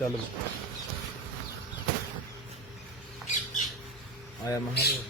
ਚੱਲ। ਆਇਆ ਮਹਾਰਾਜ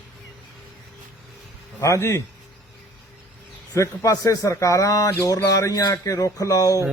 ਹਾਂਜੀ। ਇੱਕ ਪਾਸੇ ਸਰਕਾਰਾਂ ਜ਼ੋਰ ਲਾ ਰਹੀਆਂ ਕਿ ਰੁੱਖ ਲਾਓ।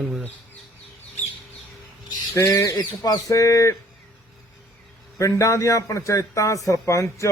ਤੇ ਇੱਕ ਪਾਸੇ ਪਿੰਡਾਂ ਦੀਆਂ ਪੰਚਾਇਤਾਂ ਸਰਪੰਚ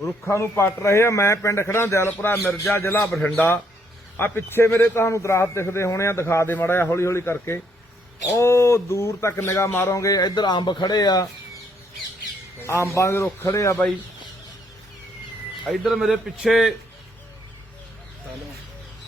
ਰੁੱਖਾਂ ਨੂੰ ਪੱਟ ਰਹੇ ਆ। ਮੈਂ ਪਿੰਡ ਖੜਾ ਦਿਲਪੁਰਾ ਮਿਰਜ਼ਾ ਜ਼ਿਲ੍ਹਾ ਬਠਿੰਡਾ। ਆ ਪਿੱਛੇ ਮੇਰੇ ਤੁਹਾਨੂੰ ਦਰਖਤ ਦਿਖਦੇ ਹੋਣੇ ਆ ਦਿਖਾ ਦੇ ਮਾੜਾ ਹੌਲੀ ਹੌਲੀ ਕਰਕੇ। ਉਹ ਦੂਰ ਤੱਕ ਨਿਗਾਹ ਮਾਰੋਗੇ, ਇੱਧਰ ਅੰਬ ਖੜੇ ਆ। ਅੰਬਾਂ ਦੇ ਰੁੱਖ ਖੜੇ ਆ ਬਾਈ। ਇੱਧਰ ਮੇਰੇ ਪਿੱਛੇ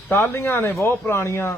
ਟਾਲੀਆਂ ਨੇ, ਬਹੁਤ ਪੁਰਾਣੀਆਂ।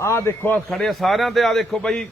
ਆਹ ਦੇਖੋ ਆ ਖੜੇ ਆ ਸਾਰਿਆਂ ਤੇ ਆ ਦੇਖੋ ਬਾਈ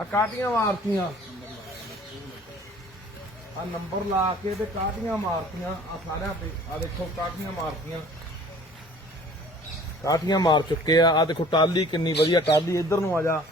ਆ ਕਾਟੀਆਂ ਮਾਰਤੀਆਂ। ਆ ਨੰਬਰ ਲਾ ਕੇ ਤੇ ਕਾਟੀਆਂ ਮਾਰਤੀਆਂ ਆ ਸਾਰਿਆਂ ਤੇ। ਆ ਦੇਖੋ ਕਾਟੀਆਂ ਮਾਰਤੀਆਂ। ਕਾਟੀਆਂ ਮਾਰ ਚੁੱਕੇ ਆ। ਆ ਦੇਖੋ ਟਾਲੀ ਕਿੰਨੀ ਵਧੀਆ ਟਾਲੀ ਇੱਧਰ ਨੂੰ ਆ ਜਾ।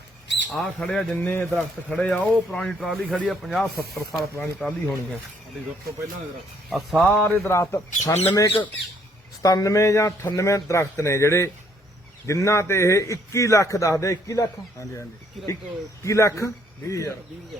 ਆ ਖੜੇ ਆ ਜਿੰਨੇ ਦਰਖਤ ਖੜੇ ਆ ਉਹ ਪੁਰਾਣੀ ਟਰਾਲੀ ਖੜੀ ਆ 50 70 ਸਾਲ ਪੁਰਾਣੀ ਟਰਾਲੀ ਹੋਣੀ ਆ। ਸਾਡੀ ਸਭ ਤੋਂ ਪਹਿਲਾਂ ਦੇ ਦਰਖਤ। ਆ ਸਾਰੇ ਦਰਖਤ 98 ਕੁ 97 ਜਾਂ 98 ਦਰਖਤ ਨੇ ਜਿਹੜੇ ਜਿਨ੍ਹਾਂ ਤੇ ਇਹ 21 ਲੱਖ ਦੱਸਦੇ 21 ਲੱਖ? ਹਾਂਜੀ ਹਾਂਜੀ। 21 ਲੱਖ 20000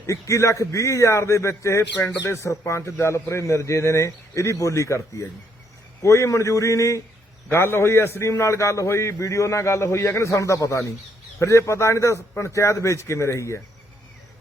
21 ਲੱਖ? 20 ਹਜ਼ਾਰ। ਦੇ ਵਿੱਚ ਇਹ ਪਿੰਡ ਦੇ ਸਰਪੰਚ ਦਲਪਰੇ ਮਿਰਜੇ ਦੇ ਨੇ ਇਹਦੀ ਬੋਲੀ ਕਰਤੀ ਹੈ ਜੀ। ਕੋਈ ਮਨਜ਼ੂਰੀ ਨਹੀਂ ਗੱਲ ਹੋਈ ਐਸਡੀਐਮ ਨਾਲ ਗੱਲ ਹੋਈ ਵੀਡੀਓ ਨਾਲ ਗੱਲ ਹੋਈ ਹੈ ਕਿ ਸਾਨੂੰ ਤਾਂ ਪਤਾ ਨਹੀਂ। ਫਿਰ ਜੇ ਪਤਾ ਨਹੀਂ ਤਾਂ ਪੰਚਾਇਤ ਵੇਚ ਕਿਵੇਂ ਰਹੀ ਹੈ?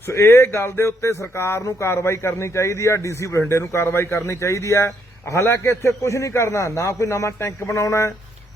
ਸੋ ਇਹ ਗੱਲ ਦੇ ਉੱਤੇ ਸਰਕਾਰ ਨੂੰ ਕਾਰਵਾਈ ਕਰਨੀ ਚਾਹੀਦੀ ਹੈ ਡੀਸੀ ਬਠਿੰਡੇ ਨੂੰ ਕਾਰਵਾਈ ਕਰਨੀ ਚਾਹੀਦੀ ਹੈ। ਹਾਲਾਂਕਿ ਇੱਥੇ ਕੁਝ ਨਹੀਂ ਕਰਨਾ ਨਾ ਕੋਈ ਨਵਾਂ ਟੈਂਕ ਬਣਾਉਣਾ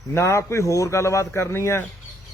ਨਾ ਕੋਈ ਹੋਰ ਗੱਲਬਾਤ ਕਰਨੀ ਹੈ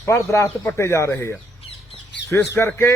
ਪਰ ਦਰਖਤ ਪੱਟੇ ਜਾ ਰਹੇ ਆ। ਸੋ ਇਸ ਕਰਕੇ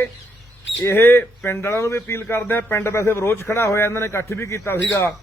ਇਹ ਪਿੰਡ ਵਾਲਿਆਂ ਨੂੰ ਵੀ ਅਪੀਲ ਕਰਦੇ ਆ ਪਿੰਡ ਵੈਸੇ ਵਿਰੋਧ ਖੜਾ ਹੋਇਆ ਇਹਨਾਂ ਨੇ ਇਕੱਠ ਵੀ ਕੀਤਾ ਸੀਗਾ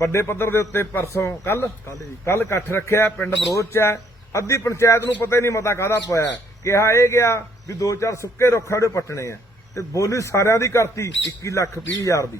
ਵੱਡੇ ਪੱਧਰ ਦੇ ਉੱਤੇ ਪਰਸੋਂ ਕੱਲ ਕੱਲ ਜੀ। ਕੱਲ ਇਕੱਠ ਰੱਖਿਆ ਪਿੰਡ ਵਿਰੋਧ 'ਚ ਹੈ। ਅੱਧੀ ਪੰਚਾਇਤ ਨੂੰ ਪਤਾ ਹੀ ਨਹੀਂ ਮਤਾ ਕਾਹਦਾ ਪਾਇਆ। ਕਿਹਾ ਇਹ ਗਿਆ ਵੀ ਦੋ ਚਾਰ ਸੁੱਕੇ ਰੁੱਖਾਂ ਦੇ ਪੱਟਣੇ ਆ। ਤੇ ਬੋਲੀ ਸਾਰਿਆਂ ਦੀ ਕਰਤੀ 21 ਲੱਖ 20 ਹਜ਼ਾਰ ਦੀ।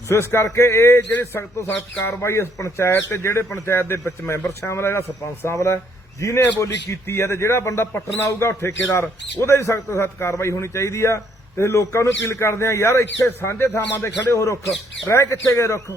ਸੋ ਇਸ ਕਰਕੇ ਇਹ ਜਿਹੜੀ ਸਖਤ ਤੋਂ ਸਖਤ ਕਾਰਵਾਈ ਇਸ ਪੰਚਾਇਤ ਤੇ ਜਿਹੜੇ ਪੰਚਾਇਤ ਦੇ ਵਿੱਚ ਮੈਂਬਰ ਸ਼ਾਮਲ ਹੈ ਜਿਹੜਾ ਸਰਪੰਚ ਸ਼ਾਮਲ ਹੈ ਜਿਹਨੇ ਬੋਲੀ ਕੀਤੀ ਹੈ ਤੇ ਜਿਹੜਾ ਬੰਦਾ ਪੱਟਣ ਆਊਗਾ ਉਹ ਠੇਕੇਦਾਰ ਉਹਦੇ ਹੀ ਸਖਤ ਤੋਂ ਸਖਤ ਕਾਰਵਾਈ ਹੋਣੀ ਚਾਹੀਦੀ ਆ। ਤੇ ਲੋਕਾਂ ਨੂੰ ਅਪੀਲ ਕਰਦੇ ਆ ਯਾਰ ਇੱਥੇ ਸਾਂਝੇ ਥਾਵਾਂ ਤੇ ਖੜੇ ਹੋ ਰੁੱਖ ਰਹਿ ਕਿੱਥੇ ਗਏ ਰੁੱਖ?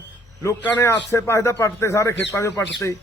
ਲੋਕਾਂ ਨੇ ਆਸੇ ਪਾਸੇ ਦਾ ਪੱਟਤੇ ਸਾਰੇ ਖੇਤਾਂ 'ਚੋਂ ਪੱਟਤੇ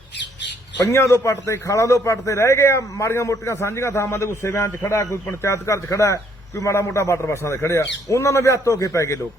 ਪਈਆਂ ਤੋਂ ਪੱਟ ਤੇ, ਖਾਲਾਂ ਤੋਂ ਪੱਟ ਤੇ ਰਹਿ ਗਏ ਮਾੜੀਆਂ ਮੋਟੀਆਂ ਸਾਂਝੀਆਂ ਥਾਵਾਂ ਦੇ ਗੁੱਸੇ ਵਿਆਂ 'ਚ ਖੜਾ, ਕੋਈ ਪੰਚਾਇਤ ਘਰ 'ਚ ਖੜਾ, ਕੋਈ ਮਾੜਾ ਮੋਟਾ ਵਾਟਰ ਬੱਸਾਂ ਦੇ ਖੜਿਆ। ਉਹਨਾਂ ਨੂੰ ਵੀ ਹੱਥ ਹੋ ਕੇ ਪੈ ਗਏ ਲੋਕ।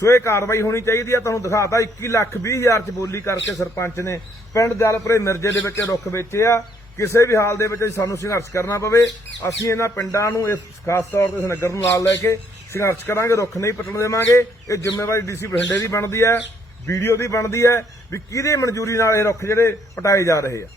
ਸੋ ਇਹ ਕਾਰਵਾਈ ਹੋਣੀ ਚਾਹੀਦੀ ਆ, ਤੁਹਾਨੂੰ ਦਿਖਾਤਾ 21 ਲੱਖ 20 ਹਜ਼ਾਰ ਚ ਬੋਲੀ ਕਰਕੇ ਸਰਪੰਚ ਨੇ ਪਿੰਡ ਜਲਪੁਰੇ ਮਿਰਜੇ ਦੇ ਵਿੱਚ ਰੁੱਖ ਵੇਚੇ ਆ ਕਿਸੇ ਵੀ ਹਾਲ ਦੇ ਵਿੱਚ ਸਾਨੂੰ ਸੰਘਰਸ਼ ਕਰਨਾ ਪਵੇ, ਅਸੀਂ ਇਹਨਾਂ ਪਿੰਡਾਂ ਨੂੰ ਇਸ ਖਾਸ ਤੌਰ ਤੇ ਇਸ ਨਗਰ ਨੂੰ ਨਾਲ ਲੈ ਕੇ ਸੰਘਰਸ਼ ਕਰਾਂਗੇ, ਰੁੱਖ ਨਹੀਂ ਪੱਟਣ ਦੇਵਾਂਗੇ। ਇਹ ਜ਼ਿੰਮੇਵਾਰੀ ਡੀਸੀ ਬਠਿੰਡੇ ਦੀ ਬਣਦੀ ਹੈ। ਵੀਡੀਓ ਵੀ ਬਣਦੀ ਹੈ ਵੀ ਕਿਹਦੇ ਮਨਜ਼ੂਰੀ ਨਾਲ ਇਹ ਰੁੱਖ ਜਿਹੜੇ ਪਟਾਏ ਜਾ ਰਹੇ ਆ।